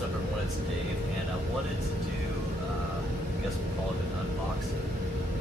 What's up everyone, it's Dave, and I wanted to do, uh, I guess we'll call it an unboxing,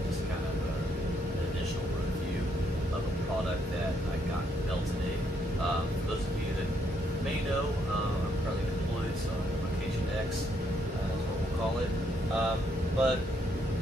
just kind of a, an initial review of a product that I got mailed today. Um, for those of you that may know, uh, I'm currently deployed, so I'm Location X, uh, is what we'll call it. Um, but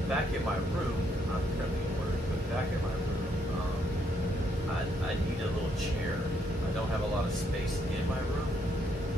back in my room, I'm currently at work, but back in my room, um, I, I need a little chair. I don't have a lot of space in my room,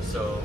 so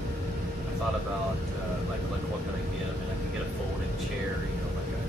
thought about uh, like like what can I get? I mean, I can get a folding chair, you know, like a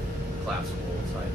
collapsible type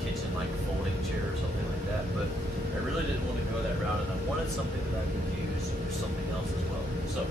kitchen like folding chair or something like that. But I really didn't want to go that route, and I wanted something that I could use for something else as well. So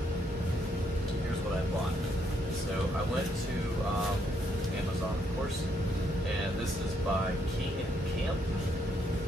here's what I bought. So I went to um, Amazon, of course, and this is by King and Camp,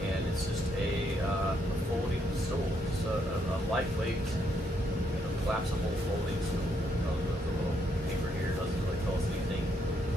and it's just a, uh, a folding stool, a, a, a lightweight, you know, collapsible folding stool. Uh, the, the little paper here doesn't really tell us anything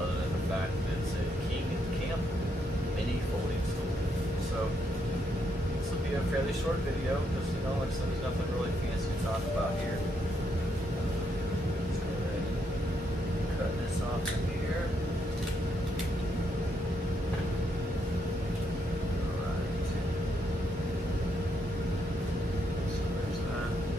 other than the fact that it's a King and Camp mini folding stool. So this will a fairly short video because you know, like I there's nothing really fancy to talk about here. Go cut this off here.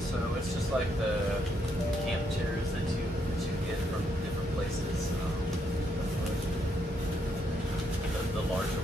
So it's just like the camp chairs that you that you get from different places. Um, the, the larger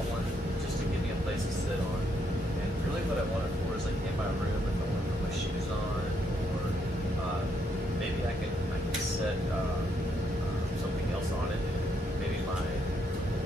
small one, just to give me a place to sit on. And really, what I want it for is like in my room if I want to put my shoes on, or uh, maybe I can I can set uh, uh, something else on it. Maybe my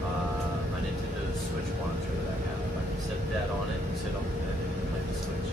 uh, my Nintendo Switch monitor that I have, I can set that on it and sit on it and play the Switch.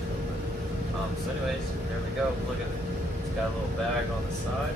Um, so, anyways, there we go. Look at it. It's got a little bag on the side.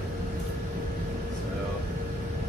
So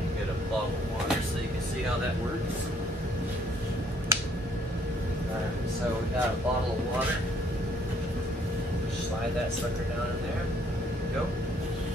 you get a bottle of water so you can see how that works. So we got a bottle of water. Slide that sucker down in there. Go.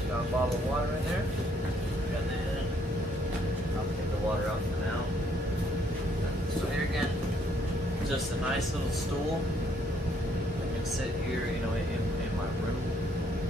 Got a bottle of water in there. And then I'll take the water out for now. So here again, just a nice little stool. I can sit here, you know, in, in my room,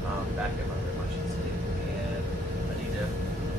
um, back in my room, I should say. And I need to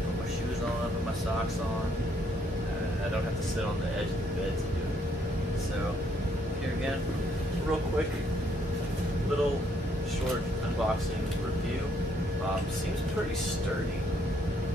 put my shoes on, put my socks on. Uh, I don't have to sit on the edge of the bed to do it. So here again, real quick, little short unboxing review. Um, seems pretty sturdy.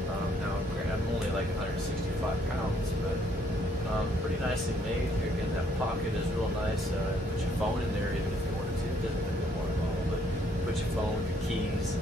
Um, now, I'm only like 165 pounds, but um, pretty nicely made. Again, that pocket is real nice. Uh, put your phone in there even if you wanted to. It doesn't take a water bottle, but put your phone, your keys,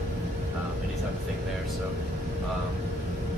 um, any type of thing there. So um,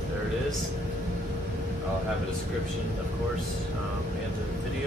there it is. I'll have a description, of course, um, and the video, a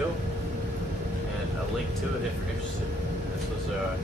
link to it if you're interested. This was a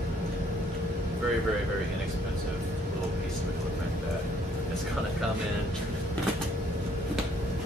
very, very, very inexpensive little piece of equipment that is going to come in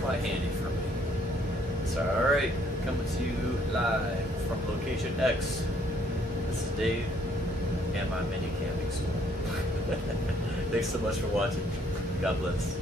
quite handy for me. So, alright, coming to you live from Location X. This is Dave and my mini camping stool. Thanks so much for watching. God bless.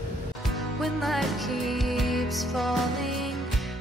when life keeps falling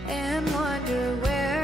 and wonder where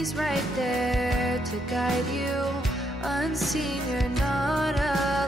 He's right there to guide you. Unseen, you're not alone.